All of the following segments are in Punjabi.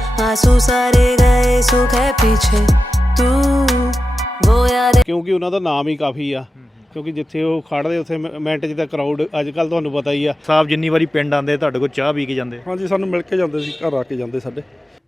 डरूं आंसू सारे गए सुख है पीछे तू वो याद ਕਿਉਂਕਿ ਉਹਨਾਂ ਦਾ ਨਾਮ ਹੀ ਕਾਫੀ ਆ ਕਿਉਂਕਿ ਜਿੱਥੇ ਉਹ ਖੜਦੇ ਉੱਥੇ ਮ- ਮਿੰਟ 'ਚ ਤਾਂ ਕਰਾਊਡ ਅੱਜ ਕੱਲ ਤੁਹਾਨੂੰ ਪਤਾ ਹੀ ਆ ਸਾਹਿਬ ਜਿੰਨੀ ਵਾਰੀ ਪਿੰਡ ਆਉਂਦੇ ਤੁਹਾਡੇ ਕੋਲ ਚਾਹ ਪੀ ਕੇ ਜਾਂਦੇ ਹਾਂਜੀ ਸਾਨੂੰ ਮਿਲ ਕੇ ਜਾਂਦੇ ਸੀ ਘਰ ਆ ਕੇ ਜਾਂਦੇ ਸਾਡੇ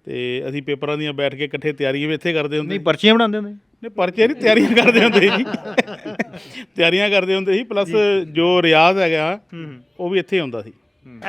ਤੇ ਅਸੀਂ ਪੇਪਰਾਂ ਦੀਆਂ ਬੈਠ ਕੇ ਇਕੱਠੇ ਤਿਆਰੀਆਂ ਵੀ ਇੱਥੇ ਕਰਦੇ ਹੁੰਦੇ ਨਹੀਂ ਪਰਚੀਆਂ ਬਣਾਉਂਦੇ ਹੁੰਦੇ ਨੇ ਪਰਚੇ ਨਹੀਂ ਤਿਆਰੀਆਂ ਕਰਦੇ ਹੁੰਦੇ ਜੀ ਤਿਆਰੀਆਂ ਕਰਦੇ ਹੁੰਦੇ ਸੀ ਪਲੱਸ ਜੋ ਰਿਆਜ਼ ਹੈਗਾ ਉਹ ਵੀ ਇੱਥੇ ਹੁੰਦਾ ਸੀ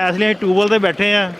ਇਸ ਲਈ ਟਿਊਬਲ ਤੇ ਬੈਠੇ ਆ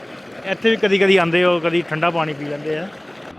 ਇੱਥੇ ਵੀ ਕਦੀ ਕਦੀ ਆਉਂਦੇ ਹੋ, ਕਦੀ ਠੰਡਾ ਪਾਣੀ ਪੀ ਲੈਂਦੇ ਆ।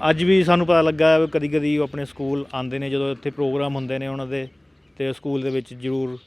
ਅੱਜ ਵੀ ਸਾਨੂੰ ਪਤਾ ਲੱਗਾ ਵੀ ਕਦੀ ਕਦੀ ਉਹ ਆਪਣੇ ਸਕੂਲ ਆਉਂਦੇ ਨੇ, ਜਦੋਂ ਇੱਥੇ ਪ੍ਰੋਗਰਾਮ ਹੁੰਦੇ ਨੇ ਉਹਨਾਂ ਦੇ, ਤੇ ਸਕੂਲ ਦੇ ਵਿੱਚ ਜ਼ਰੂਰ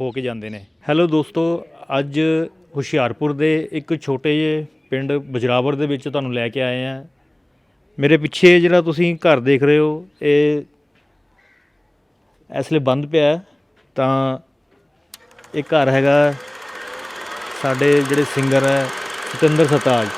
ਹੋ ਕੇ ਜਾਂਦੇ ਨੇ। ਹੈਲੋ ਦੋਸਤੋ, ਅੱਜ ਹੁਸ਼ਿਆਰਪੁਰ ਦੇ ਇੱਕ ਛੋਟੇ ਜਿਹੇ ਪਿੰਡ ਬਜਰਾਵਰ ਦੇ ਵਿੱਚ ਤੁਹਾਨੂੰ ਲੈ ਕੇ ਆਏ ਆ। ਮੇਰੇ ਪਿੱਛੇ ਜਿਹੜਾ ਤੁਸੀਂ ਘਰ ਦੇਖ ਰਹੇ ਹੋ, ਇਹ ਇਸ ਲਈ ਬੰਦ ਪਿਆ ਤਾਂ ਇਹ ਘਰ ਹੈਗਾ ਸਾਡੇ ਜਿਹੜੇ ਸਿੰਗਰ ਹੈ ਸਤਿੰਦਰ ਸਰਤਾਜ।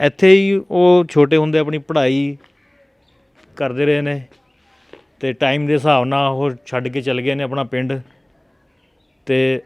ਇੱਥੇ ਹੀ ਉਹ ਛੋਟੇ ਹੁੰਦੇ ਆਪਣੀ ਪੜ੍ਹਾਈ ਕਰਦੇ ਰਹੇ ਨੇ ਤੇ ਟਾਈਮ ਦੇ ਹਿਸਾਬ ਨਾਲ ਉਹ ਛੱਡ ਕੇ ਚਲੇ ਗਏ ਨੇ ਆਪਣਾ ਪਿੰਡ ਤੇ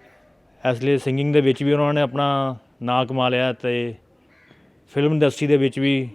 ਇਸ ਲਈ ਸਿੰਗਿੰਗ ਦੇ ਵਿੱਚ ਵੀ ਉਹਨਾਂ ਨੇ ਆਪਣਾ ਨਾਂ ਕਮਾ ਲਿਆ ਤੇ ਫਿਲਮ ਇੰਡਸਟਰੀ ਦੇ ਵਿੱਚ ਵੀ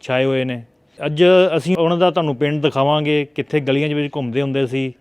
ਛਾਏ ਹੋਏ ਨੇ। ਅੱਜ ਅਸੀਂ ਉਹਨਾਂ ਦਾ ਤੁਹਾਨੂੰ ਪਿੰਡ ਦਿਖਾਵਾਂਗੇ ਕਿੱਥੇ ਗਲੀਆਂ ਦੇ ਵਿੱਚ ਘੁੰਮਦੇ ਹੁੰਦੇ ਸੀ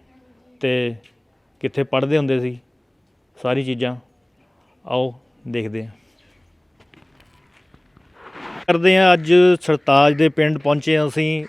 ਤੇ ਕਿੱਥੇ ਪੜ੍ਹਦੇ ਹੁੰਦੇ ਸੀ। ਸਾਰੀ ਚੀਜ਼ਾਂ। ਆਓ। ਦੇਖਦੇ ਹਾਂ। ਕਰਦੇ ਹਾਂ ਅੱਜ ਸਰਤਾਜ ਦੇ ਪਿੰਡ ਪਹੁੰਚੇ ਹਾਂ ਅਸੀਂ।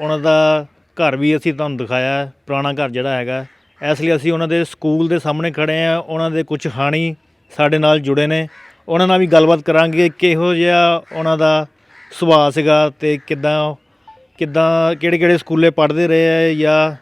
ਉਹਨਾਂ ਦਾ ਘਰ ਵੀ ਅਸੀਂ ਤੁਹਾਨੂੰ ਦਿਖਾਇਆ ਪੁਰਾਣਾ ਘਰ ਜਿਹੜਾ ਹੈਗਾ। ਇਸ ਲਈ ਅਸੀਂ ਉਹਨਾਂ ਦੇ ਸਕੂਲ ਦੇ ਸਾਹਮਣੇ ਖੜੇ ਆ ਉਹਨਾਂ ਦੇ ਕੁਝ ਹਾਣੀ ਸਾਡੇ ਨਾਲ ਜੁੜੇ ਨੇ। ਉਹਨਾਂ ਨਾਲ ਵੀ ਗੱਲਬਾਤ ਕਰਾਂਗੇ ਕਿਹੋ ਜਿਹਾ ਉਹਨਾਂ ਦਾ ਸੁਭਾਅ ਸੀਗਾ ਤੇ ਕਿੱਦਾਂ ਕਿੱਦਾਂ ਕਿਹੜੇ ਕਿਹੜੇ ਸਕੂਲੇ ਪੜ੍ਹਦੇ ਰਹੇ ਆ ਜਾਂ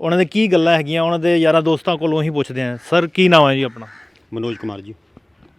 ਉਹਨਾਂ ਦੇ ਕੀ ਗੱਲਾਂ ਹੈਗੀਆਂ। ਉਹਨਾਂ ਦੇ ਯਾਰਾਂ ਦੋਸਤਾਂ ਕੋਲੋਂ ਹੀ ਪੁੱਛਦੇ ਆ ਸਰ, ਕੀ ਨਾਮ ਹੈ ਜੀ ਆਪਣਾ? ਮਨੋਜ ਕੁਮਾਰ ਜੀ।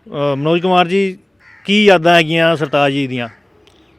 ਅ, ਮਨੋਜ ਕੁਮਾਰ ਜੀ ਕੀ ਯਾਦਾਂ ਹੈਗੀਆਂ ਸਰਤਾਜ ਜੀ ਦੀਆਂ?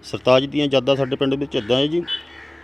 ਸਰਤਾਜ ਦੀਆਂ ਯਾਦਾਂ ਸਾਡੇ ਪਿੰਡ ਵਿੱਚ ਇਦਾਂ ਹੈ ਜੀ।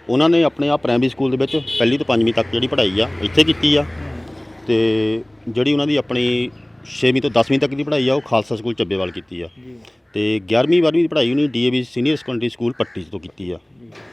ਉਹਨਾਂ ਨੇ ਆਪਣੇ ਆ ਪ੍ਰਾਇਮਰੀ ਸਕੂਲ ਦੇ ਵਿੱਚ ਪਹਿਲੀ ਤੋਂ ਪੰਜਵੀਂ ਤੱਕ ਜਿਹੜੀ ਪੜ੍ਹਾਈ ਆ ਇੱਥੇ ਕੀਤੀ ਆ। ਤੇ ਜਿਹੜੀ ਉਹਨਾਂ ਦੀ ਆਪਣੀ 6ਵੀਂ ਤੋਂ 10ਵੀਂ ਤੱਕ ਦੀ ਪੜ੍ਹਾਈ ਆ ਉਹ ਖਾਲਸਾ ਸਕੂਲ ਚੱਬੇਵਾਲ ਕੀਤੀ ਆ। ਤੇ 11ਵੀਂ 12ਵੀਂ ਦੀ ਪੜ੍ਹਾਈ ਉਹਨੇ DAV senior secondary school Patti ਤੋਂ ਕੀਤੀ ਆ।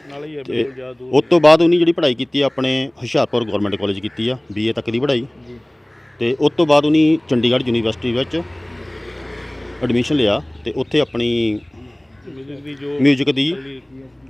ਨਾਲ ਹੀ ਤੇ ਉਸ ਤੋਂ ਬਾਅਦ ਉਹਨੇ ਜਿਹੜੀ ਪੜ੍ਹਾਈ ਕੀਤੀ ਆ ਆਪਣੇ ਹੁਸ਼ਿਆਰਪੁਰ ਗਵਰਨਮੈਂਟ ਕਾਲਜ ਕੀਤੀ ਆ ਬੀਏ ਤੱਕ ਦੀ ਪੜ੍ਹਾਈ। ਤੇ ਉਸ ਤੋਂ ਬਾਅਦ ਉਹਨੇ ਚੰਡੀਗੜ੍ਹ ਯੂਨੀਵਰਸਿਟੀ ਵਿੱਚ ਐਡਮਿਸ਼ਨ ਲਿਆ ਤੇ ਉੱਥੇ ਆਪਣੀ ਮਿਊਜ਼ਿਕ ਦੀ ਜੋ ਮਿਊਜ਼ਿਕ ਦੀ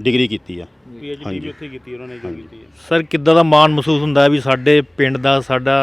ਡਿਗਰੀ ਕੀਤੀ ਆ। ਪੀਐਚਡੀ ਹਾਂਜੀ। ਵੀ ਉੱਥੇ ਕੀਤੀ ਉਹਨਾਂ ਨੇ ਜੋ ਕੀਤੀ ਹੈ ਸਰ ਕਿੱਦਾਂ ਦਾ ਮਾਣ ਮਹਿਸੂਸ ਹੁੰਦਾ ਹੈ ਵੀ ਸਾਡੇ ਪਿੰਡ ਦਾ ਸਾਡਾ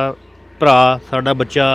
ਭਰਾ ਸਾਡਾ ਬੱਚਾ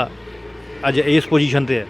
ਅੱਜ ਇਸ ਪੋਜੀਸ਼ਨ ਤੇ ਹੈ?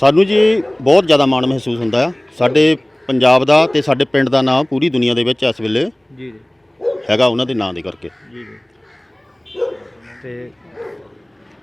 ਸਾਨੂੰ ਜੀ ਬਹੁਤ ਜ਼ਿਆਦਾ ਮਾਣ ਮਹਿਸੂਸ ਹੁੰਦਾ ਆ। ਸਾਡੇ ਪੰਜਾਬ ਦਾ ਤੇ ਸਾਡੇ ਪਿੰਡ ਦਾ ਨਾਮ ਪੂਰੀ ਦੁਨੀਆ ਦੇ ਵਿੱਚ ਇਸ ਵੇਲੇ ਜੀ ਹੈਗਾ ਉਹਨਾਂ ਦੇ ਨਾਂ ਦੇ ਕਰਕੇ। ਜੀ ਤੇ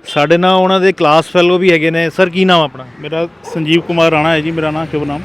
ਸਾਡੇ ਨਾਲ ਉਹਨਾਂ ਦੇ ਕਲਾਸ ਫੈਲੋ ਵੀ ਹੈਗੇ ਨੇ। ਸਰ ਕੀ ਨਾਮ ਆਪਣਾ? ਮੇਰਾ ਸੰਜੀਵ ਕੁਮਾਰ ਰਾਣਾ ਹੈ ਜੀ ਮੇਰਾ ਨਾਮ ਸ਼ੁਭ ਨਾਮ।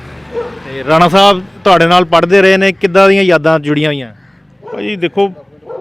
ਤੇ ਰਾਣਾ ਸਾਹਿਬ ਤੁਹਾਡੇ ਨਾਲ ਪੜ੍ਹਦੇ ਰਹੇ ਨੇ ਕਿੱਦਾਂ ਦੀਆਂ ਯਾਦਾਂ ਜੁੜੀਆਂ ਹੋਈਆਂ? ਭਾਜੀ ਦੇਖੋ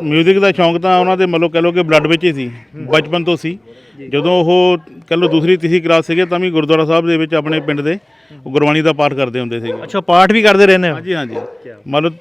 뮤직 ਦਾ ਸ਼ੌਂਕ ਤਾਂ ਉਹਨਾਂ ਦੇ ਮਤਲਬ ਕਹ ਲਓ ਕਿ ਬਲੱਡ ਵਿੱਚ ਹੀ ਸੀ ਬਚਪਨ ਤੋਂ ਸੀ। ਜਦੋਂ ਉਹ ਕਹ ਲਓ ਦੂਸਰੀ ਤੀਸਰੀ ਕਲਾਸ ਸੀਗੇ ਤਾਂ ਵੀ ਗੁਰਦੁਆਰਾ ਸਾਹਿਬ ਦੇ ਵਿੱਚ ਆਪਣੇ ਪਿੰਡ ਦੇ ਉਹ ਗੁਰਬਾਣੀ ਦਾ ਪਾਠ ਕਰਦੇ ਹੁੰਦੇ ਸੀਗੇ। ਅੱਛਾ ਪਾਠ ਵੀ ਕਰਦੇ ਰਹੇ ਨੇ ਹਾਂਜੀ ਹਾਂਜੀ। ਮਤਲਬ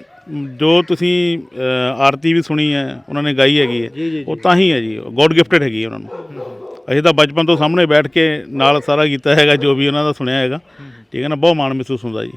ਜੋ ਤੁਸੀਂ ਅ, ਆਰਤੀ ਵੀ ਸੁਣੀ ਹੈ ਉਹਨਾਂ ਨੇ ਗਾਈ ਹੈਗੀ ਹੈ ਉਹ ਤਾਂ ਹੀ ਹੈ ਜੀ ਗੋਡ ਗਿਫਟਡ ਹੈਗੀ ਹੈ ਉਹਨਾਂ ਨੂੰ। ਅਸੀਂ ਤਾਂ ਬਚਪਨ ਤੋਂ ਸਾਹਮਣੇ ਬੈਠ ਕੇ ਨਾਲ ਸਾਰਾ ਕੀਤਾ ਹੈਗਾ ਜੋ ਵੀ ਉਹਨਾਂ ਦਾ ਸੁਣਿਆ ਹੈਗਾ। ਠੀਕ ਹੈ ਨਾ ਬਹੁਤ ਮਾਣ ਮਹਿਸੂਸ ਹੁੰਦਾ ਜੀ।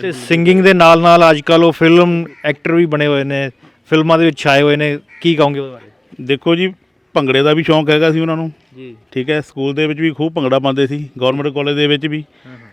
ਤੇ ਸਿੰਗਿੰਗ ਦੇ ਨਾਲ ਨਾਲ ਅੱਜ ਕੱਲ ਉਹ ਫਿਲਮ ਐਕਟਰ ਵੀ ਬਣੇ ਹੋਏ ਨੇ ਫਿਲਮਾਂ ਦੇ ਵਿੱਚ ਛਾਏ ਹੋਏ ਨੇ ਕੀ ਕਹੋਗੇ ਉਹਦੇ ਬਾਰੇ? ਦੇਖੋ ਜੀ ਭੰਗੜੇ ਦਾ ਵੀ ਸ਼ੌਂਕ ਹੈਗਾ ਸੀ ਉਹਨਾਂ ਨੂੰ। ਜੀ। ਠੀਕ ਹੈ ਸਕੂਲ ਦੇ ਵਿੱਚ ਵੀ ਖੂਬ ਭੰਗੜਾ ਪਾਉਂਦੇ ਸੀ ਗਵਰਨਮੈਂਟ ਕਾਲਜ ਦੇ ਵਿੱਚ ਵੀ।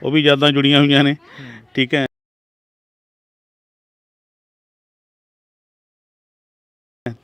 ਉਹ ਵੀ ਯਾਦਾਂ ਜੁੜੀਆਂ ਹੋਈਆਂ ਨੇ। ਠੀਕ ਹੈ।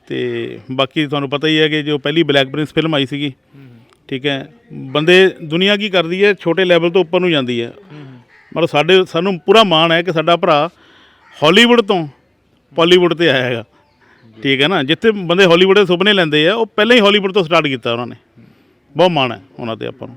ਤੇ ਬਾਕੀ ਤੁਹਾਨੂੰ ਪਤਾ ਹੀ ਹੈ ਕਿ ਜੋ ਪਹਿਲੀ ਬਲੈਕ ਪ੍ਰਿੰਸ ਫਿਲਮ ਆਈ ਸੀਗੀ ਠੀਕ ਹੈ ਬੰਦੇ ਦੁਨੀਆ ਕੀ ਕਰਦੀ ਹੈ ਛੋਟੇ ਲੈਵਲ ਤੋਂ ਉੱਪਰ ਨੂੰ ਜਾਂਦੀ ਹੈ। ਮਤਲਬ ਸਾਡੇ ਸਾਨੂੰ ਪੂਰਾ ਮਾਣ ਹੈ ਕਿ ਸਾਡਾ ਭਰਾ ਹਾਲੀਵੁੱਡ ਤੋਂ ਪਾਲੀਵੁੱਡ ਤੇ ਆਇਆ ਹੈਗਾ। ਠੀਕ ਹੈ ਨਾ ਜਿੱਥੇ ਬੰਦੇ ਹਾਲੀਵੁੱਡ ਦੇ ਸੁਪਨੇ ਲੈਂਦੇ ਆ ਉਹ ਪਹਿਲਾਂ ਹੀ ਹਾਲੀਵੁੱਡ ਤੋਂ ਸਟਾਰਟ ਕੀਤਾ ਉਹਨਾਂ ਨੇ। ਬਹੁਤ ਮਾਣ ਹੈ ਉਹਨਾਂ ਤੇ ਆਪਾਂ ਨੂੰ।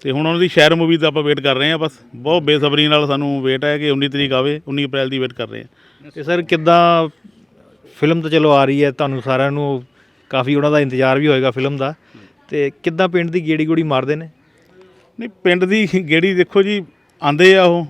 ਤੇ ਹੁਣ ਉਹਨਾਂ ਦੀ ਸ਼ਹਿਰ ਮੂਵੀ ਦਾ ਆਪਾਂ ਵੇਟ ਕਰ ਰਹੇ ਹਾਂ ਬਸ। ਬਹੁਤ ਬੇਸਬਰੀ ਨਾਲ ਸਾਨੂੰ ਵੇਟ ਹੈ ਕਿ 19 ਤਰੀਕ ਆਵੇ 19 ਅਪ੍ਰੈਲ ਦੀ ਵੇਟ ਕਰ ਰਹੇ ਹਾਂ। ਤੇ ਸਰ ਕਿੱਦਾਂ ਫਿਲਮ ਤਾਂ ਚਲੋ ਆ ਰਹੀ ਹੈ ਤੁਹਾਨੂੰ ਸਾਰਿਆਂ ਨੂੰ ਕਾਫੀ ਉਹਨਾਂ ਦਾ ਇੰਤਜ਼ਾਰ ਵੀ ਹੋਏਗਾ ਫਿਲਮ ਦਾ। ਤੇ ਕਿੱਦਾਂ ਪਿੰਡ ਦੀ ਗੇੜੀ ਗੂੜੀ ਮਾਰਦੇ ਨੇ? ਨਹੀਂ ਪਿੰਡ ਦੀ ਗੇੜੀ ਦੇਖੋ ਜੀ ਆਂਦੇ ਆ ਉਹ।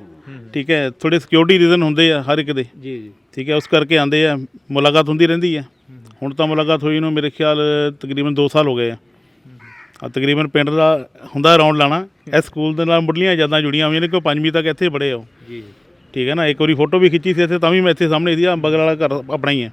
ਠੀਕ ਹੈ ਥੋੜੇ ਸਿਕਿਉਰਿਟੀ ਰੀਜ਼ਨ ਹੁੰਦੇ ਆ ਹਰ ਇੱਕ ਦੇ। ਜੀ ਜੀ। ਠੀਕ ਹੈ ਉਸ ਕਰਕੇ ਆਂਦੇ ਆ ਮੁਲਾਕਾਤ ਹੁੰਦੀ ਰਹਿੰਦੀ ਹੈ ਹੁਣ ਤਾਂ ਮੁਲਾਕਾਤ ਹੋਈ ਨੂੰ ਮੇਰੇ ਖਿਆਲ ਤਕਰੀਬਨ 2 ਸਾਲ ਹੋ ਗਏ ਆ। ਆ ਤਕਰੀਬਨ ਪਿੰਡ ਦਾ ਹੁੰਦਾ ਰਾਉਂਡ ਲਾਣਾ ਇਹ ਸਕੂਲ ਦੇ ਨਾਲ ਮੁੱਢਲੀਆਂ ਯਾਦਾਂ ਜੁੜੀਆਂ ਹੋਈਆਂ ਨੇ ਕਿ ਪੰਜਵੀਂ ਤੱਕ ਇੱਥੇ ਪੜ੍ਹੇ ਆ ਜੀ। ਠੀਕ ਹੈ ਨਾ ਇੱਕ ਵਾਰੀ ਫੋਟੋ ਵੀ ਖਿੱਚੀ ਸੀ ਇੱਥੇ ਤਾਂ ਵੀ ਮੈਂ ਇੱਥੇ ਸਾਹਮਣੇ ਸੀ ਆ ਬਗਲ ਵਾਲਾ ਘਰ ਆਪਣਾ ਹੀ ਹੈ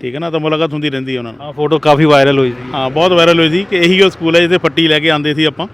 ਠੀਕ ਹੈ ਨਾ ਤਾਂ ਮੁਲਾਕਾਤ ਹੁੰਦੀ ਰਹਿੰਦੀ ਹੈ ਉਹਨਾਂ ਨਾਲ। ਹਾਂ ਫੋਟੋ ਕਾਫੀ ਵਾਇਰਲ ਹੋਈ ਸੀ। ਹਾਂ ਬਹੁਤ ਵਾਇਰਲ ਹੋਈ ਸੀ ਕਿ ਇਹੀ ਉਹ ਸਕੂਲ ਹੈ ਜਿੱਥੇ ਫੱਟੀ ਲੈ ਕੇ ਆਉਂਦੇ ਸੀ ਆਪਾਂ।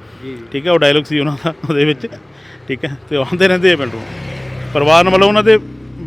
ਠੀਕ ਹੈ ਉਹ ਡਾਇਲੌਗ ਸੀ ਉਹਨਾਂ ਦਾ ਉਹਦੇ ਵਿੱਚ। ਠੀਕ ਹੈ? ਤੇ ਉਹ ਆਉਂਦੇ ਰਹਿੰਦੇ ਆ ਪਿੰਡ। ਨੂੰ ਪਰਿਵਾਰ ਨਾਲ ਮਤਲਬ ਉਹਨਾਂ ਦੇ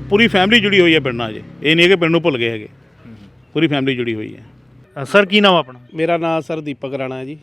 ਪੂਰੀ ਫੈਮਿਲੀ ਜੁੜੀ ਹੋਈ ਹੈ ਪਿੰਡ ਨਾਲ ਜੀ ਇਹ ਨਹੀਂ ਹੈ ਕਿ ਪਿੰਡ ਨੂੰ ਭੁੱਲ ਗਏ ਹੈਗੇ। ਪੂਰੀ ਫੈਮਿਲੀ ਜੁੜੀ ਹੋਈ ਹੈ। ਸਰ ਕੀ ਨਾਮ ਆਪਣਾ? ਮੇਰਾ ਨਾਮ ਸਰ ਦੀਪਕ ਰਾਣਾ ਹੈ ਜੀ।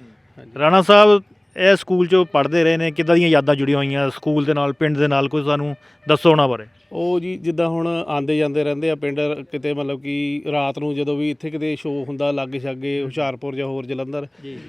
ਰਾਣਾ ਸਾਹਿਬ ਇਹ ਸਕੂਲ 'ਚੋਂ ਪੜ੍ਹਦੇ ਰਹੇ ਨੇ ਕਿੱਦਾਂ ਦੀਆਂ ਯਾਦਾਂ ਜੁੜੀਆਂ ਹੋਈਆਂ ਸਕੂਲ ਦੇ ਨਾਲ ਪਿੰਡ ਦੇ ਨਾਲ ਕੋਈ ਸਾਨੂੰ ਦੱਸੋ ਉਹਨਾਂ ਬਾਰੇ? ਉਹ ਜੀ ਜਿੱਦਾਂ ਹੁਣ ਆਂਦੇ ਜਾਂਦੇ ਰਹਿੰਦੇ ਆ ਪਿੰਡ ਕਿਤੇ ਮਤਲਬ ਕਿ ਰਾਤ ਨੂੰ ਜਦੋਂ ਵੀ ਇੱਥੇ ਕਿਤੇ ਸ਼ੋਅ ਹੁੰਦਾ ਲਾਗੇ ਛਾਗੇ ਹੁਸ਼ਿਆਰਪੁਰ ਜਾਂ ਹੋਰ ਜਲੰਧਰ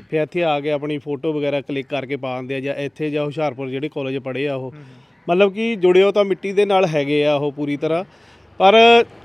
ਫਿਰ ਇੱਥੇ ਆ ਕੇ ਆਪਣੀ ਫੋਟੋ ਵਗੈਰਾ ਕਲਿੱਕ ਕਰਕੇ ਪਾ ਦਿੰਦੇ ਆ ਜਾਂ ਇੱਥੇ ਜਾਂ ਹੁਸ਼ਿਆਰਪੁਰ ਜਿਹੜੇ ਕਾਲਜ ਪੜ੍ਹੇ ਆ ਉਹ। ਮਤਲਬ ਕਿ ਜੁੜਿਓ ਤਾਂ ਮਿੱਟੀ ਦੇ ਨਾਲ ਹੈਗੇ ਆ ਉਹ ਪੂਰੀ ਤਰ੍ਹਾਂ ਪਰ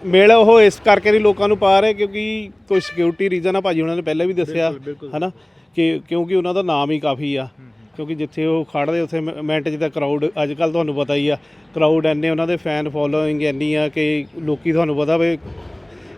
ਮੇਲ ਉਹ ਇਸ ਕਰਕੇ ਨਹੀਂ ਲੋਕਾਂ ਨੂੰ ਪਾ ਰਹੇ ਕਿਉਂਕਿ ਕੋਈ ਸਿਕਿਉਰਿਟੀ ਰੀਜ਼ਨ ਆ ਭਾਜੀ ਉਹਨਾਂ ਨੇ ਪਹਿਲਾਂ ਵੀ ਦੱਸਿਆ ਹਨਾ? ਕਿ ਕਿਉਂਕਿ ਉਹਨਾਂ ਦਾ ਨਾਮ ਹੀ ਕਾਫੀ ਆ। ਕਿਉਂਕਿ ਜਿੱਥੇ ਉਹ ਖੜਦੇ ਉੱਥੇ ਮਿੰਟ ਤਾਂ ਕਰਾਊਡ ਅੱਜ ਕੱਲ ਤੁਹਾਨੂੰ ਪਤਾ ਹੀ ਆ ਕਰਾਊਡ ਐਨੇ ਉਹਨਾਂ ਦੇ ਫੈਨ ਫੋਲੋਇੰਗ ਐਨੀ ਆ ਕਿ ਲੋਕੀ ਤੁਹਾਨੂੰ ਪਤਾ ਵੀ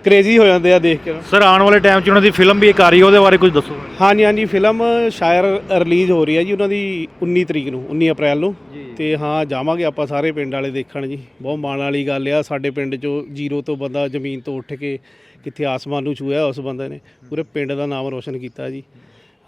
ਕ੍ਰੇਜ਼ੀ ਹੋ ਜਾਂਦੇ ਆ ਦੇਖ ਕੇ। ਸਰ ਆਉਣ ਵਾਲੇ ਟਾਈਮ 'ਚ ਉਹਨਾਂ ਦੀ ਫਿਲਮ ਵੀ ਇੱਕ ਆ ਰਹੀ ਹੈ ਉਹਦੇ ਬਾਰੇ ਕੁਝ ਦੱਸੋ। ਹਾਂਜੀ ਹਾਂਜੀ ਫਿਲਮ ਸ਼ਾਇਰ ਰਿਲੀਜ਼ ਹੋ ਰਹੀ ਹੈ ਜੀ ਉਹਨਾਂ ਦੀ 19 ਤਰੀਕ ਨੂੰ 19 ਅਪ੍ਰੈਲ ਨੂੰ। ਤੇ ਹਾਂ ਜਾਵਾਂਗੇ ਆਪਾਂ ਸਾਰੇ ਪਿੰਡ ਵਾਲੇ ਦੇਖਣ ਜੀ। ਬਹੁਤ ਮਾਣ ਵਾਲੀ ਗੱਲ ਆ ਸਾਡੇ ਪਿੰਡ 'ਚੋਂ ਜ਼ੀਰੋ ਤੋਂ ਬੰਦਾ ਜ਼ਮੀਨ ਤੋਂ ਉੱਠ ਕੇ ਕਿੱਥੇ ਆਸਮਾਨ ਨੂੰ ਛੂਇਆ ਉਸ ਬੰਦੇ ਨੇ। ਪੂਰੇ ਪਿੰਡ ਦਾ ਨਾਮ ਰੋਸ਼ਨ ਕੀਤਾ ਜੀ।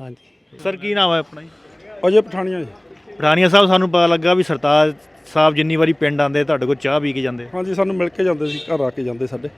ਹਾਂਜੀ। ਸਰ ਕੀ ਨਾਮ ਹੈ ਆਪਣਾ ਜੀ? ਅਜੇ ਪਠਾਣੀਆਂ ਜੀ। ਰਾਣੀਆ ਸਾਹਿਬ ਸਾਨੂੰ ਪਤਾ ਲੱਗਾ ਵੀ ਸਰਤਾਜ ਸਾਹਿਬ ਜਿੰਨੀ ਵਾਰੀ ਪਿੰਡ ਆਉਂਦੇ ਤੁਹਾਡੇ ਕੋਲ ਚਾਹ ਪੀ ਕੇ ਜਾਂਦੇ। ਹਾਂਜੀ ਸਾਨੂੰ ਮਿਲ ਕੇ ਜਾਂਦੇ ਸੀ ਘਰ ਆ ਕੇ ਜਾਂਦੇ ਸਾਡੇ।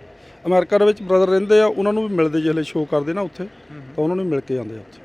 ਅਮਰੀਕਾ ਦੇ ਵਿੱਚ ਬ੍ਰਦਰ ਰਹਿੰਦੇ ਆ ਉਹਨਾਂ ਨੂੰ ਵੀ ਮਿਲਦੇ ਜਿਹੜੇ ਸ਼ੋਅ ਕਰਦੇ ਨਾ ਉੱਥੇ ਤਾਂ ਉਹਨਾਂ ਨੂੰ ਮਿਲ ਕੇ ਜਾਂਦੇ ਆ ਉੱਥੇ।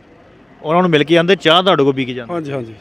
ਉਹਨਾਂ ਨੂੰ ਮਿਲ ਕੇ ਜਾਂਦੇ ਚਾਹ ਤੁਹਾਡੇ ਕੋਲ ਪੀ ਕੇ ਜਾਂਦੇ। ਹਾਂਜੀ ਹਾਂਜੀ।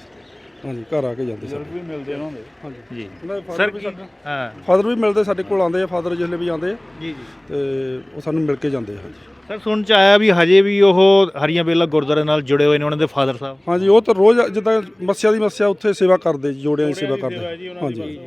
ਹਾਂਜੀ ਘਰ ਆ ਕੇ ਜਾਂਦੇ ਸਾਡੇ। ਵੀ ਮਿਲਦੇ ਉਹਨਾਂ ਦੇ ਹਾਂਜੀ। ਜੀ। ਸਰ ਫਾਦਰ ਵੀ ਕੀ ਸਾਡੇ ਹਾਂ। ਫਾਦਰ ਵੀ ਮਿਲਦੇ ਸਾਡੇ ਕੋਲ ਆਉਂਦੇ ਆ ਫਾਦਰ ਜਿਸਲੇ ਵੀ ਆਉਂਦੇ ਆ। ਜੀ ਜੀ। ਤੇ ਉਹ ਸਾਨੂੰ ਮਿਲ ਕੇ ਜਾਂਦੇ ਆ ਹਾਂਜੀ। ਸਰ ਸੁਣ ਚ ਆਇਆ ਵੀ ਹਜੇ ਵੀ ਉਹ ਹਰੀਆਂ ਬੇਲਾ ਗੁਰਦੁਆਰੇ ਨਾਲ ਜੁੜੇ ਹੋਏ ਨੇ ਉਹਨਾਂ ਦੇ ਫਾਦਰ ਸਾਹਿਬ? ਹਾਂਜੀ ਉਹ ਤਾਂ ਰੋਜ਼ ਜਿੱਦਾਂ ਮੱਸਿਆ ਦੀ ਮੱਸਿਆ ਉੱਥੇ ਸੇਵਾ ਕਰਦੇ ਜੀ, ਜੋੜਿਆਂ ਦੀ ਸੇਵਾ ਕਰਦੇ। ਹਾਂਜੀ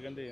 ਹਾਂਜੀ।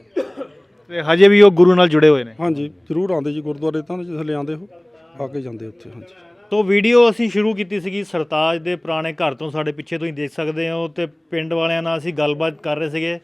ਤੇ ਹਜੇ ਵੀ ਉਹ ਗੁਰੂ ਨਾਲ ਜੁੜੇ ਹੋਏ ਨੇ? ਹਾਂਜੀ ਜ਼ਰੂਰ ਆਉਂਦੇ ਜੀ ਗੁਰਦੁਆਰੇ ਤਾਂ ਜਿਸਲੇ ਆਉਂਦੇ ਉਹ ਆ ਕੇ ਜਾਂਦੇ ਉੱਥੇ ਹਾਂਜੀ। ਤੋ ਵੀਡੀਓ ਅਸੀਂ ਸ਼ੁਰੂ ਕੀਤੀ ਸੀਗੀ ਸਰਤਾਜ ਦੇ ਪੁਰਾਣੇ ਘਰ ਤੋਂ ਸਾਡੇ ਪਿੱਛੇ ਤੁਸੀਂ ਦੇਖ ਸਕਦੇ ਹੋ ਤੇ ਪਿੰਡ ਵਾਲਿਆਂ ਨਾਲ ਅਸੀਂ ਗੱਲਬਾਤ ਕਰ ਰਹੇ ਸੀਗੇ।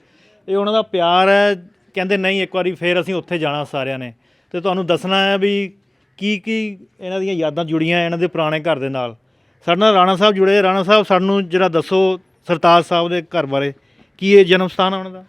ਇਹ ਉਹਨਾਂ ਦਾ ਪਿਆਰ ਹੈ ਕਹਿੰਦੇ ਨਹੀਂ ਇੱਕ ਵਾਰੀ ਫੇਰ ਅਸੀਂ ਉੱਥੇ ਜਾਣਾ ਸਾਰਿਆਂ ਨੇ। ਤੇ ਤੁਹਾਨੂੰ ਦੱਸਣਾ ਹੈ ਵੀ ਕੀ ਕੀ ਇਹਨਾਂ ਦੀਆਂ ਯਾਦਾਂ ਜੁੜੀਆਂ ਇਹਨਾਂ ਦੇ ਪੁਰਾਣੇ ਘਰ ਦੇ ਨਾਲ? ਸਾਡੇ ਨਾਲ ਰਾਣਾ ਸਾਹਿਬ ਜੁੜੇ। ਰਾਣਾ ਸਾਹਿਬ ਸਾਨੂੰ ਜਿਹੜਾ ਦੱਸੋ ਸਰਤਾਜ ਸਾਹਿਬ ਦੇ ਘਰ ਬਾਰੇ। ਕੀ ਇਹ ਜਨਮ ਸਥਾਨ ਆ ਉਹਨਾਂ ਦਾ?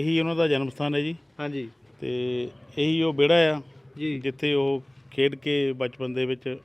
ਇਹੀ ਉਹਨਾਂ ਦਾ ਜਨਮ ਸਥਾਨ ਹੈ ਜੀ। ਹਾਂਜੀ। ਤੇ ਇਹੀ ਉਹ ਵਿਹੜਾ ਆ ਜੀ। ਜਿੱਥੇ ਉਹ ਖੇਡ ਕੇ ਬਚਪਨ ਦੇ ਵਿੱਚ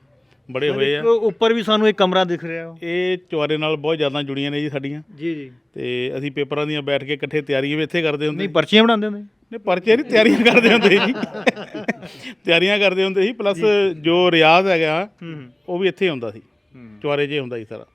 ਬੜੇ ਹੋਏ ਆ। ਉੱਪਰ ਵੀ ਸਾਨੂੰ ਇੱਕ ਕਮਰਾ ਦਿਖ ਰਿਹਾ ਇਹ ਚੁਆਰੇ ਨਾਲ ਬਹੁਤ ਜ਼ਿਆਦਾ ਜੁੜੀਆਂ ਨੇ ਜੀ ਸਾਡੀਆਂ। ਜੀ ਜੀ। ਤੇ ਅਸੀਂ ਪੇਪਰਾਂ ਦੀਆਂ ਬੈਠ ਕੇ ਇਕੱਠੇ ਤਿਆਰੀਆਂ ਵੀ ਇੱਥੇ ਕਰਦੇ ਹੁੰਦੇ ਨਹੀਂ ਪਰਚੀਆਂ ਬਣਾਉਂਦੇ ਹੁੰਦੇ? ਨੇ ਪਰਚੇ ਨਹੀਂ ਤਿਆਰੀਆਂ ਕਰਦੇ ਹੁੰਦੇ ਜੀ ਤਿਆਰੀਆਂ ਕਰਦੇ ਹੁੰਦੇ ਸੀ ਪਲੱਸ ਜੋ ਰਿਆਜ਼ ਹੈਗਾ ਉਹ ਵੀ ਇੱਥੇ ਹੁੰਦਾ ਸੀ। ਚੁਆਰੇ ਹੀ ਹੁੰਦਾ ਸੀ ਸਾਰਾ।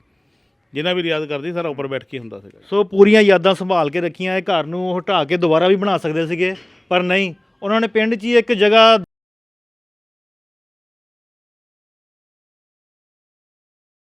ਜਿੰਨਾ ਵੀ ਰਿਆਜ਼ ਕਰਦੀ ਸਾਰਾ ਉੱਪਰ ਬੈਠ ਕੇ ਹੁੰਦਾ ਸੀਗਾ। ਸੋ ਪੂਰੀਆਂ ਯਾਦਾਂ ਸੰਭਾਲ ਕੇ ਰੱਖੀਆਂ ਇਹ ਘਰ ਨੂੰ ਉਹ ਢਾਹ ਕੇ ਦੁਬਾਰਾ ਵੀ ਬਣਾ ਸਕਦੇ ਸੀਗੇ ਪਰ ਨਹੀਂ। ਉਹਨਾਂ ਨੇ ਪਿੰਡ 'ਚ ਹੀ ਇੱਕ ਜਗ੍ਹਾ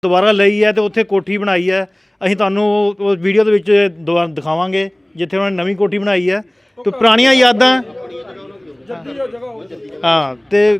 ਦੁਬਾਰਾ ਲਈ ਹੈ ਤੇ ਉੱਥੇ ਕੋਠੀ ਬਣਾਈ ਹੈ। ਅਸੀਂ ਤੁਹਾਨੂੰ ਉਹ ਵੀਡੀਓ ਦੇ ਵਿੱਚ ਦੁਬਾਰਾ ਦਿਖਾਵਾਂਗੇ ਜਿੱਥੇ ਉਹਨਾਂ ਨੇ ਨਵੀਂ ਕੋਠੀ ਬਣਾਈ ਹੈ। ਤੇ ਪੁਰਾਣੀਆਂ ਯਾਦਾਂ ਹਾਂ ਤੇ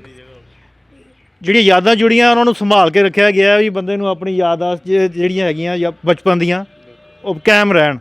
ਜਿਹੜੀਆਂ ਯਾਦਾਂ ਜੁੜੀਆਂ ਉਹਨਾਂ ਨੂੰ ਸੰਭਾਲ ਕੇ ਰੱਖਿਆ ਗਿਆ ਵੀ ਬੰਦੇ ਨੂੰ ਆਪਣੀ ਯਾਦਾਂ ਜਿਹੜੀਆਂ ਹੈਗੀਆਂ ਜਾਂ ਬਚਪਨ ਦੀਆਂ ਉਹ ਕਾਇਮ ਰਹਿਣ।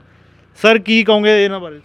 ਸਰ ਕੀ ਕਹੋਗੇ ਇਹਨਾਂ ਬਾਰੇ?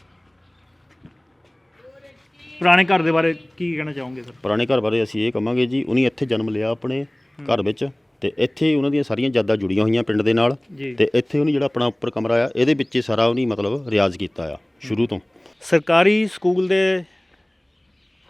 ਪੁਰਾਣੇ ਘਰ ਦੇ ਬਾਰੇ ਕੀ ਕਹਿਣਾ ਚਾਹੋਗੇ ਸਰ? ਪੁਰਾਣੇ ਘਰ ਬਾਰੇ ਅਸੀਂ ਇਹ ਕਹਾਂਗੇ ਜੀ ਉਹਨੇ ਇੱਥੇ ਜਨਮ ਲਿਆ ਆਪਣੇ ਘਰ ਵਿੱਚ ਤੇ ਇੱਥੇ ਉਹਨਾਂ ਦੀਆਂ ਸਾਰੀਆਂ ਯਾਦਾਂ ਜੁੜੀਆਂ ਹੋਈਆਂ ਪਿੰਡ ਦੇ ਨਾਲ ਤੇ ਇੱਥੇ ਉਹਨੇ ਜਿਹੜਾ ਆਪਣਾ ਉੱਪਰ ਕਮਰਾ ਆ ਇਹਦੇ ਵਿੱਚ ਹੀ ਸਾਰਾ ਉਹਨੇ ਮਤਲਬ ਰਿਆਜ਼ ਕੀਤਾ ਆ ਸ਼ੁਰੂ ਤੋਂ। ਸਰਕਾਰੀ ਸਕੂਲ ਦੇ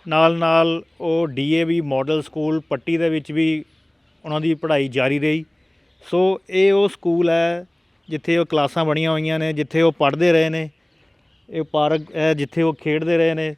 ਨਾਲ ਨਾਲ ਉਹ ਡੀਏਵੀ ਮਾਡਲ ਸਕੂਲ, ਪੱਟੀ ਦੇ ਵਿੱਚ ਵੀ ਉਹਨਾਂ ਦੀ ਪੜ੍ਹਾਈ ਜਾਰੀ ਰਹੀ। ਸੋ ਇਹ ਉਹ ਸਕੂਲ ਹੈ ਜਿੱਥੇ ਉਹ ਕਲਾਸਾਂ ਬਣੀਆਂ ਹੋਈਆਂ ਨੇ, ਜਿੱਥੇ ਉਹ ਪੜ੍ਹਦੇ ਰਹੇ ਨੇ। ਇਹ ਪਾਰਕ ਹੈ ਜਿੱਥੇ ਉਹ ਖੇਡਦੇ ਰਹੇ ਨੇ।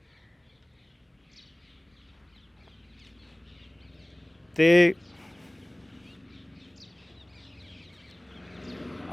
ਤੇ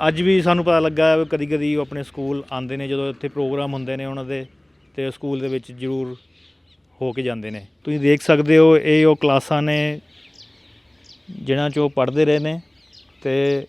ਅੱਜ ਵੀ ਸਾਨੂੰ ਪਤਾ ਲੱਗਾ ਕਦੀ ਕਦੀ ਉਹ ਆਪਣੇ ਸਕੂਲ ਆਉਂਦੇ ਨੇ, ਜਦੋਂ ਇੱਥੇ ਪ੍ਰੋਗਰਾਮ ਹੁੰਦੇ ਨੇ ਉਹਨਾਂ ਦੇ, ਤੇ ਸਕੂਲ ਦੇ ਵਿੱਚ ਜ਼ਰੂਰ ਹੋ ਕੇ ਜਾਂਦੇ ਨੇ। ਤੁਸੀਂ ਦੇਖ ਸਕਦੇ ਹੋ, ਇਹ ਉਹ ਕਲਾਸਾਂ ਨੇ ਜਿਨ੍ਹਾਂ 'ਚ ਉਹ ਪੜ੍ਹਦੇ ਰਹੇ ਨੇ, ਤੇ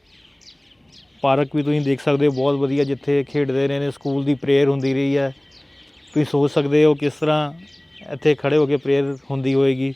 ਪਾਰਕ ਵੀ ਤੁਸੀਂ ਦੇਖ ਸਕਦੇ ਹੋ, ਬਹੁਤ ਵਧੀਆ ਜਿੱਥੇ ਖੇਡਦੇ ਰਹੇ ਨੇ, ਸਕੂਲ ਦੀ ਪ੍ਰੇਅਰ ਹੁੰਦੀ ਰਹੀ ਹੈ। ਤੁਸੀਂ ਸੋਚ ਸਕਦੇ ਹੋ ਕਿਸ ਤਰ੍ਹਾਂ ਇੱਥੇ ਖੜੇ ਹੋ ਕੇ ਪ੍ਰੇਅਰ ਹੁੰਦੀ ਹੋਏਗੀ।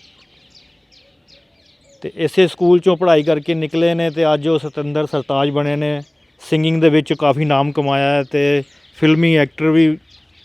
ਤੇ ਇਸੇ ਸਕੂਲ ਚੋਂ ਪੜ੍ਹਾਈ ਕਰਕੇ ਨਿਕਲੇ ਨੇ, ਤੇ ਅੱਜ ਉਹ ਸਤਿੰਦਰ ਸਰਤਾਜ ਬਣੇ ਨੇ। ਸਿੰਗਿੰਗ ਦੇ ਵਿੱਚ ਕਾਫੀ ਨਾਮ ਕਮਾਇਆ ਹੈ ਤੇ ਫਿਲਮੀ ਐਕਟਰ ਵੀ,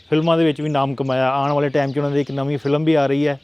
ਫਿਲਮਾਂ ਦੇ ਵਿੱਚ ਵੀ ਨਾਮ ਕਮਾਇਆ। ਆਉਣ ਵਾਲੇ ਟਾਈਮ 'ਚ ਉਹਨਾਂ ਦੀ ਇੱਕ ਨਵੀਂ ਫਿਲਮ ਵੀ ਆ ਰਹੀ ਹੈ।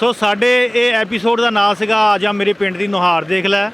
ਸੋ ਸਾਡੇ ਇਹ ਐਪੀਸੋਡ ਦਾ ਨਾਮ ਸੀਗਾ ਆ ਜਾ ਮੇਰੇ ਪਿੰਡ ਦੀ ਨੁਹਾਰ, ਦੇਖ ਲੈ।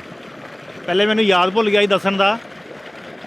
ਪਹਿਲੇ ਮੈਨੂੰ ਯਾਦ ਭੁੱਲ ਗਿਆ ਸੀ ਦੱਸਣ ਦਾ।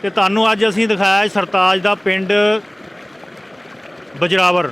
ਤੇ ਤੁਹਾਨੂੰ ਅੱਜ ਅਸੀਂ ਦਿਖਾਇਆ ਸਰਤਾਜ ਦਾ ਪਿੰਡ ਬਜਰਾਵਰ,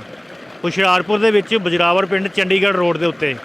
ਹੁਸ਼ਿਆਰਪੁਰ ਦੇ ਵਿੱਚ ਬਜਰਾਵਰ ਪਿੰਡ, ਚੰਡੀਗੜ੍ਹ ਰੋਡ ਦੇ ਉੱਤੇ।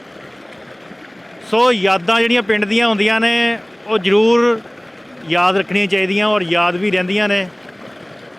ਸੋ ਯਾਦਾਂ ਜਿਹੜੀਆਂ ਪਿੰਡ ਦੀਆਂ ਹੁੰਦੀਆਂ ਨੇ, ਉਹ ਜ਼ਰੂਰ ਯਾਦ ਰੱਖਣੀਆਂ ਚਾਹੀਦੀਆਂ ਔਰ ਯਾਦ ਵੀ ਰਹਿੰਦੀਆਂ ਨੇ।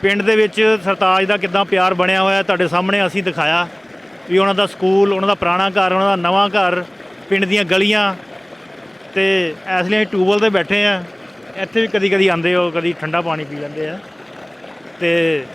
ਪਿੰਡ ਦੇ ਵਿੱਚ ਸਰਤਾਜ ਦਾ ਕਿੱਦਾਂ ਪਿਆਰ ਬਣਿਆ ਹੋਇਆ, ਤੁਹਾਡੇ ਸਾਹਮਣੇ ਅਸੀਂ ਦਿਖਾਇਆ ਵੀ ਉਹਨਾਂ ਦਾ ਸਕੂਲ, ਉਹਨਾਂ ਦਾ ਪੁਰਾਣਾ ਘਰ, ਉਹਨਾਂ ਦਾ ਨਵਾਂ ਘਰ, ਪਿੰਡ ਦੀਆਂ ਗਲੀਆਂ ਤੇ ਇਸ ਲਈ ਅਸੀਂ ਟਿਊਬਵੈੱਲ ਤੇ ਬੈਠੇ ਆ ਇੱਥੇ ਵੀ ਕਦੀ ਕਦੀ ਆਉਂਦੇ ਹੋ, ਕਦੀ ਠੰਡਾ ਪਾਣੀ ਪੀ ਲੈਂਦੇ ਆ। ਤੇ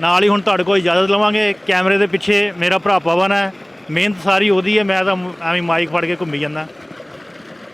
ਨਾਲ ਹੀ ਹੁਣ ਤੁਹਾਡੇ ਕੋਲ ਇਜਾਜ਼ਤ ਲਵਾਂਗੇ, ਕੈਮਰੇ ਦੇ ਪਿੱਛੇ ਮੇਰਾ ਭਰਾ ਪਵਨ ਹੈ। ਮਿਹਨਤ ਸਾਰੀ ਉਹਦੀ ਹੈ, ਮੈਂ ਤਾਂ ਐਵੇਂ ਮਾਈਕ ਫੜ ਕੇ ਘੁੰਮੀ ਜਾਂਦਾ।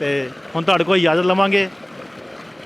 ਤੇ ਹੁਣ ਤੁਹਾਡੇ ਕੋਲ ਇਜਾਜ਼ਤ ਲਵਾਂਗੇ।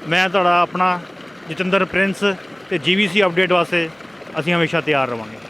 ਮੈਂ ਤੁਹਾਡਾ ਆਪਣਾ ਜਤਿੰਦਰ ਪ੍ਰਿੰਸ ਤੇ ਜੀਵੀਸੀ ਅਪਡੇਟ ਵਾਸਤੇ ਅਸੀਂ ਹਮੇਸ਼ਾ ਤਿਆਰ ਰਵਾਂਗੇ।